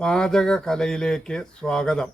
പാചക കലയിലേക്ക് സ്വാഗതം.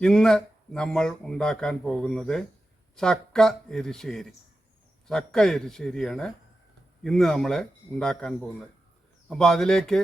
ഇന്ന് നമ്മൾ ഉണ്ടാക്കാൻ പോകുന്നത് ചക്ക എരിശ്ശേരി. ചക്ക എരിശ്ശേരിയാണ് ഇന്ന് നമ്മൾ ഉണ്ടാക്കാൻ പോകുന്നത്. അപ്പോൾ അതിലേക്ക്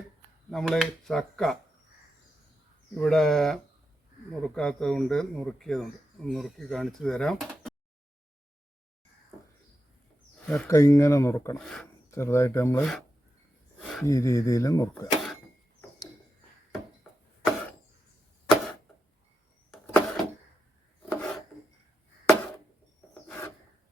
നമ്മൾ ചക്ക ഇവിടെ നുറുക്കാത്തതുകൊണ്ട് നുറുക്കിയതുണ്ട്. നുറുക്കി കാണിച്ചു തരാം. ചക്ക ഇങ്ങനെ നുറുക്കണം. ചെറുതായിട്ട് നമ്മൾ ഈ രീതിയിൽ നുറുക്കുക.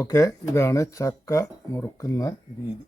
ഓക്കെ ഇതാണ് ചക്ക മുറുക്കുന്ന രീതി.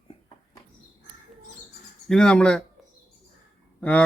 ഇനി നമ്മൾ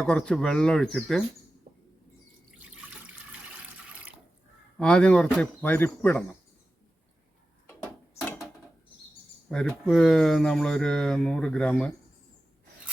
കുറച്ച് വെള്ളം ഒഴിച്ചിട്ട് ആദ്യം കുറച്ച് പരിപ്പിടണം. പരിപ്പ് നമ്മളൊരു നൂറ് ഗ്രാം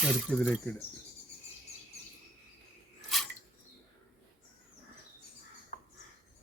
പരിപ്പ് ഇതിലേക്ക് ഇടുക.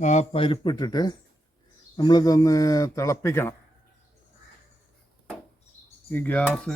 ആ പരിപ്പിട്ടിട്ട് നമ്മളിതൊന്ന് തിളപ്പിക്കണം. ഈ ഗ്യാസ്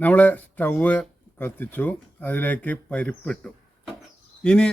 നമ്മൾ സ്റ്റവ് കത്തിച്ചു അതിലേക്ക് പരിപ്പിട്ടു. ഇനി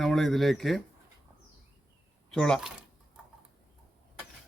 നമ്മൾ ഇതിലേക്ക് ചുള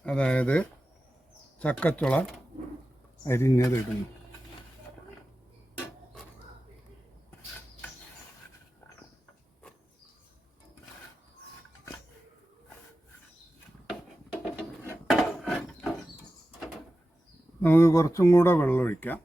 അതായത് ചക്കച്ചുള അരിഞ്ഞത് ഇടുന്നു നമുക്ക് കുറച്ചും കൂടെ വെള്ളമൊഴിക്കാം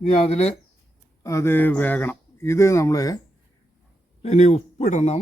ഇനി അതിൽ അത് വേകണം. ഇത് നമ്മൾ ഇനി ഉപ്പിടണം.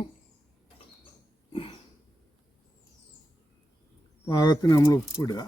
പാകത്തിന് നമ്മൾ ഉപ്പിടുക.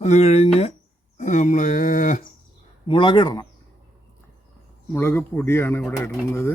അത് കഴിഞ്ഞ് നമ്മൾ മുളകിടണം. മുളക് പൊടിയാണ് ഇവിടെ ഇടുന്നത്.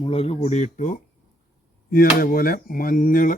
മുളക് പൊടിയിട്ടു ഇനി അതേപോലെ മഞ്ഞൾ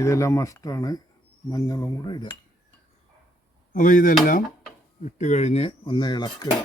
ഇതെല്ലാം മസ്റ്റാണ് മഞ്ഞളും കൂടെ ഇടുക. അപ്പോൾ ഇതെല്ലാം ഇട്ട് കഴിഞ്ഞ് ഒന്ന് ഇളക്കുക.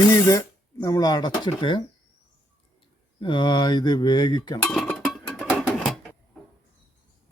ഇനി ഇത് നമ്മൾ അടച്ചിട്ട് ഇത് വേവിക്കണം.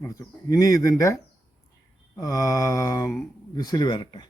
അടച്ചു ഇനി ഇതിന്റെ വിസിൽ വരട്ടെ.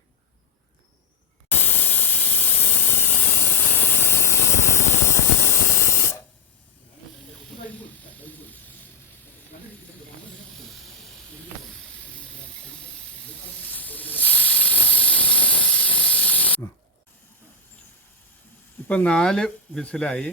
ഇപ്പം നാല് വിസിലായി.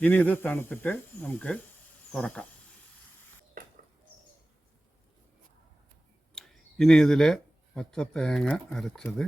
ഇനി ഇത് തണുത്തിട്ട് നമുക്ക് തുറക്കാം. ഇനി ഇതിൽ പച്ച തേങ്ങ അരച്ചത്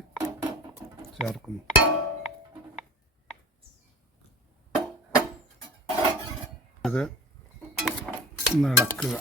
ചേർക്കുന്നു. ഇത് നിളക്കുക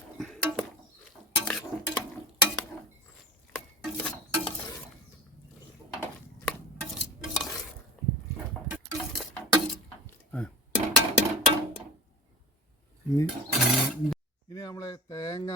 ഇനി നമ്മൾ തേങ്ങ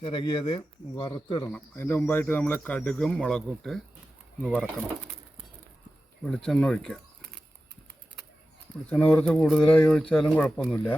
ചിരകിയത് വറുത്തിടണം. അതിന്റെ മുമ്പായിട്ട് നമ്മൾ കടുകും മുളകും ഇട്ട് ഒന്ന് വറക്കണം. വെളിച്ചെണ്ണ ഒഴിക്കുക. വെളിച്ചെണ്ണ കുറച്ച് കൂടുതലായി ഒഴിച്ചാലും കുഴപ്പമൊന്നുമില്ല.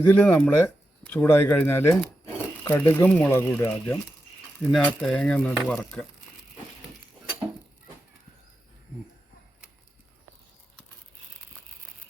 ഇതിൽ നമ്മൾ ചൂടായി കഴിഞ്ഞാൽ കടുകും മുളകും ഇടുക ആദ്യം. പിന്നെ ആ തേങ്ങ എന്നിട്ട് വറക്കുക.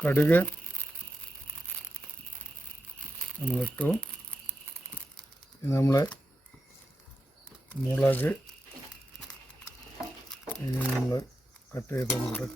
കടുക് നമ്മളിട്ടു ഇനി നമ്മൾ മുളക് ഇനി നമ്മൾ കട്ട് ചെയ്ത് കൂടെ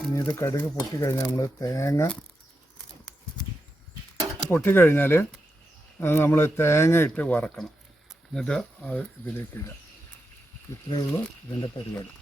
ഇനി ഇത് കടുക് പൊട്ടിക്കഴിഞ്ഞാൽ നമ്മൾ തേങ്ങ പൊട്ടിക്കഴിഞ്ഞാൽ നമ്മൾ തേങ്ങ ഇട്ട് വറക്കണം. എന്നിട്ട് അത് ഇതിലേക്ക് ഇത്രയേ ഉള്ളൂ ഇതിന്റെ പരിപാടി.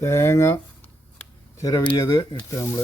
തേങ്ങ ചിരവിയത് ഇട്ട് നമ്മൾ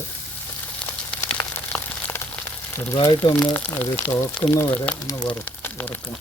ചെറുതായിട്ടൊന്ന് ഒരു ചുവക്കുന്ന വരെ ഒന്ന് വറ വറക്കണം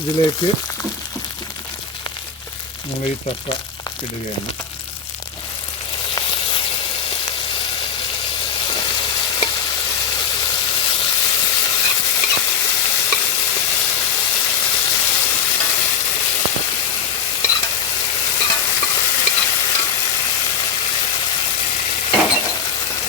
ഇതിലേക്ക് നമ്മൾ ഈ ചക്ക ഇടുകയാണ്.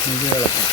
ഇത് ഇളക്കാം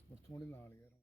കുറച്ചും കൂടി നാളികേരം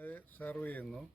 അത് സെർവ് ചെയ്യുന്നു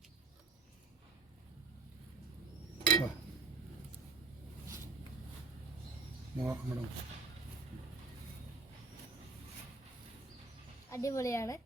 അടിപൊളിയാണ്.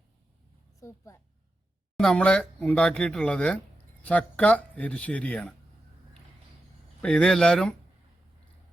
സൂപ്പർ. നമ്മളെ ഉണ്ടാക്കിയിട്ടുള്ളത് ചക്ക എരിശ്ശേരിയാണ്. അപ്പം ഇത് എല്ലാവരും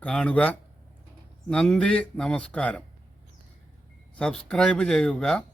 കാണുക. നന്ദി നമസ്കാരം. സബ്സ്ക്രൈബ് ചെയ്യുക.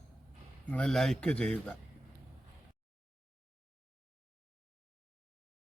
നിങ്ങളെ ലൈക്ക് ചെയ്യുക.